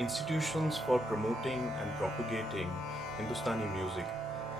institutions for promoting and propagating Hindustani music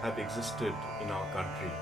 have existed in our country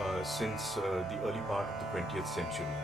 uh, since uh, the early part of the 20th century.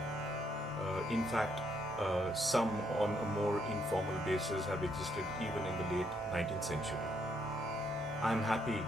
Uh, in fact, uh, some on a more informal basis have existed even in the late 19th century. I am happy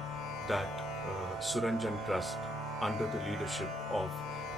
that uh, Suranjan Trust, under the leadership of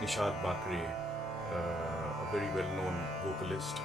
Nishad Bakre, uh, a very well known vocalist,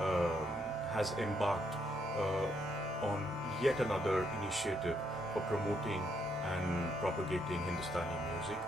um has embarked on yet another initiative for promoting and propagating Hindustani music.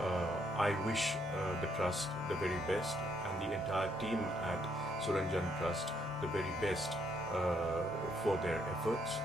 Uh, I wish uh, the trust the very best and the entire team at Suranjan Trust the very best uh, for their efforts.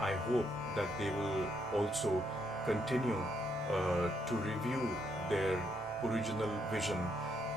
I hope that they will also continue uh, to review their original vision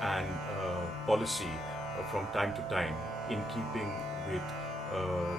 and uh, policy uh, from time to time in keeping with uh,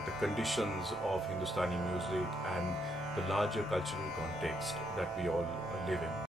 the conditions of Hindustani music and the larger cultural context that we all uh, live in.